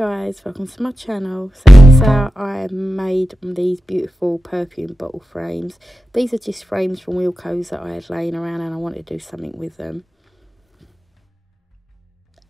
guys, welcome to my channel. So this is how I made these beautiful perfume bottle frames. These are just frames from Wilko's that I had laying around and I wanted to do something with them.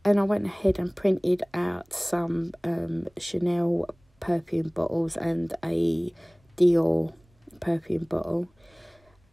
And I went ahead and printed out some um, Chanel perfume bottles and a Dior perfume bottle.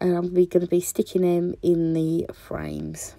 And I'm going to be sticking them in the frames.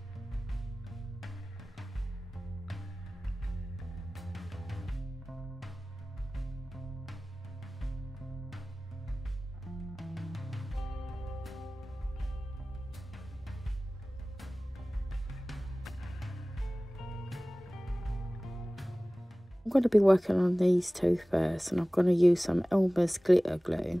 I'm going to be working on these two first and I'm going to use some Elmer's glitter glue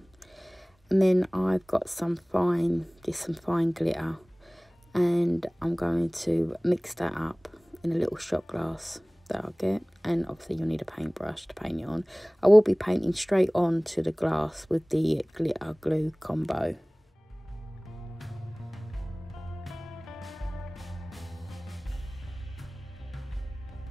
and then I've got some fine, just some fine glitter and I'm going to mix that up in a little shot glass that I'll get and obviously you'll need a paintbrush to paint it on. I will be painting straight on to the glass with the glitter glue combo.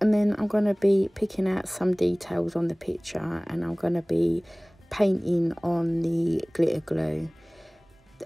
And then I'm going to be picking out some details on the picture and I'm going to be painting on the glitter glue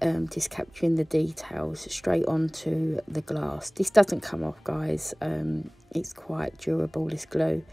um, just capturing the details straight onto the glass. This doesn't come off guys. Um, it's quite durable this glue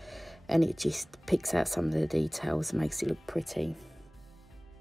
and it just picks out some of the details makes it look pretty.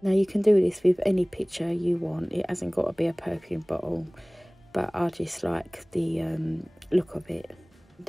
Now you can do this with any picture you want. It hasn't got to be a perfume bottle but I just like the um, look of it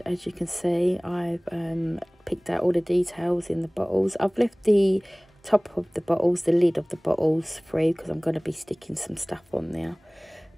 as you can see I've um, picked out all the details in the bottles. I've left the top of the bottles the lid of the bottles free because I'm going to be sticking some stuff on there.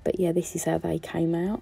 But yeah this is how they came out.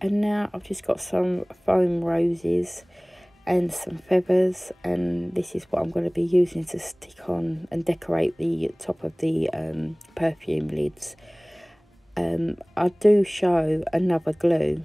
And now I've just got some foam roses and some feathers and this is what I'm going to be using to stick on and decorate the top of the um, perfume lids. Um, I do show another glue,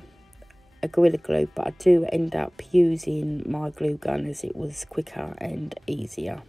a Gorilla Glue, but I do end up using my glue gun as it was quicker and easier.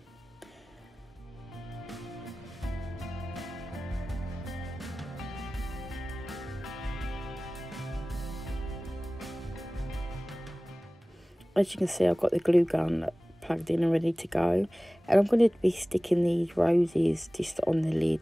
As you can see I've got the glue gun plugged in and ready to go. And I'm going to be sticking these roses just on the lid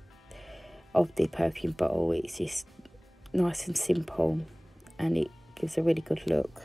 of the perfume bottle. It's just nice and simple and it gives a really good look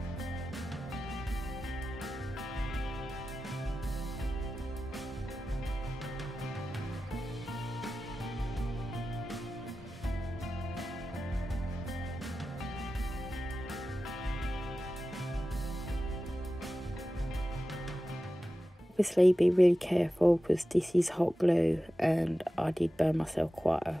obviously be really careful because this is hot glue and I did burn myself quite a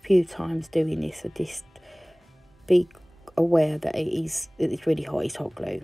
few times doing this so just be aware that it is it's really hot it's hot glue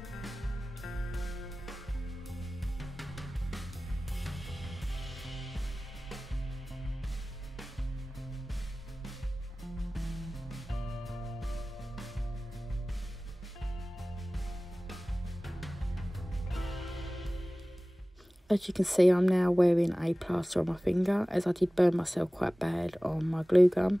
As you can see, I'm now wearing a plaster on my finger as I did burn myself quite bad on my glue gun.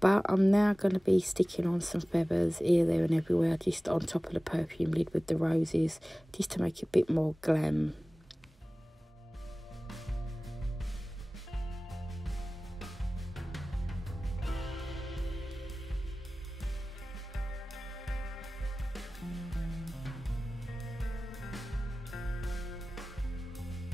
But I'm now going to be sticking on some feathers here, there and everywhere just on top of the perfume lid with the roses just to make it a bit more glam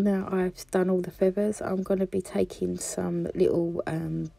now I've done all the feathers I'm going to be taking some little um,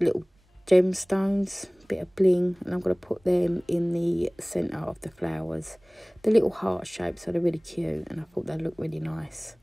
little gemstones a bit of bling and I'm going to put them in the center of the flowers. The little heart shapes are really cute and I thought they look really nice.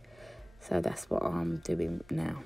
So that's what I'm doing now.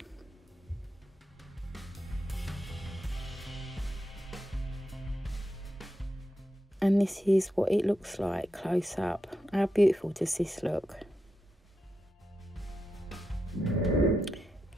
And this is what it looks like close up. How beautiful does this look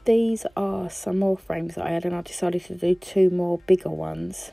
these are some more frames that I had and I decided to do two more bigger ones.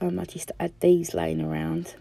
Um, I just had these laying around.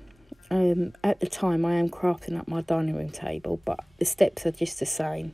Um, at the time I am crafting up my dining room table but the steps are just the same.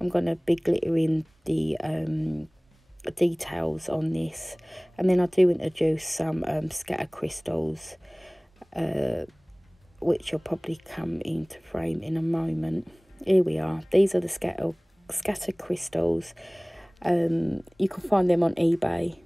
I'm going to be glittering the um, details on this and then I do introduce some um, scatter crystals uh, which will probably come into frame in a moment. Here we are. These are the scatter scatter crystals. Um, you can find them on eBay.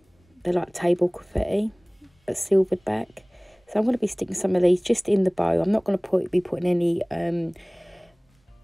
They're like table confetti, but silvered back. So I'm going to be sticking some of these just in the bow. I'm not going to put be putting any um,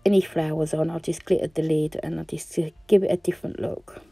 any flowers on. I'll just glitter the lid and I'll just give it a different look.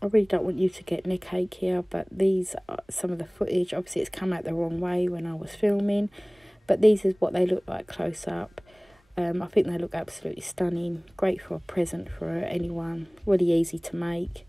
I really don't want you to get neck ache here, but these are some of the footage. Obviously, it's come out the wrong way when I was filming, but these is what they look like close up. Um, I think they look absolutely stunning. Great for a present for anyone. Really easy to make.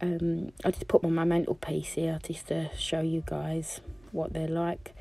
Um, I just put them on my mantelpiece here just to show you guys what they're like.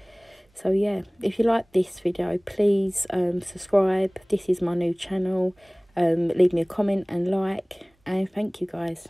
So yeah, if you like this video, please um, subscribe. This is my new channel. Um, leave me a comment and like. And thank you guys.